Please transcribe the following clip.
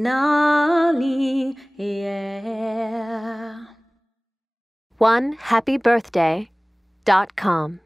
darling, yeah. One happy birthday dot com.